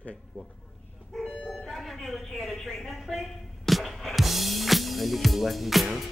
Okay, walk. Dr. DeLucia treatment, please. I need you to let him down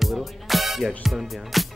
a little. Yeah, just let him down.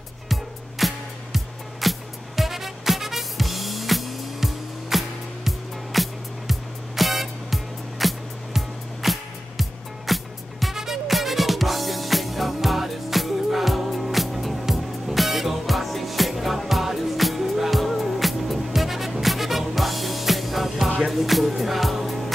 Gently pull it down.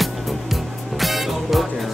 Pull down.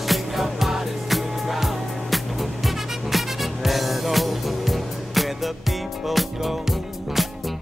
Go where the people go.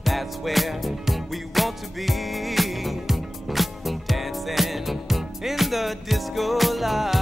That's where we want to be. Dancing in the disco light.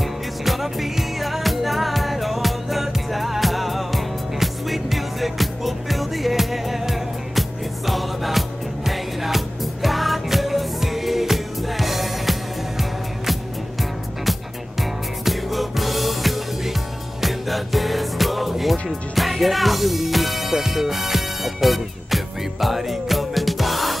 Want you to just gently relieve pressure of holding him. Everybody come and rock,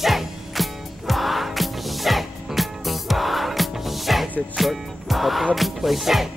shake, rock, shake, rock, shake. That's it. Start. Help help you place it.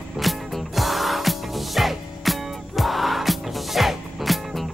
Rock, shake, rock, shake,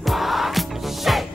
rock, shake,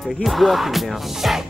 Okay, he's walking now. shake,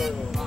오.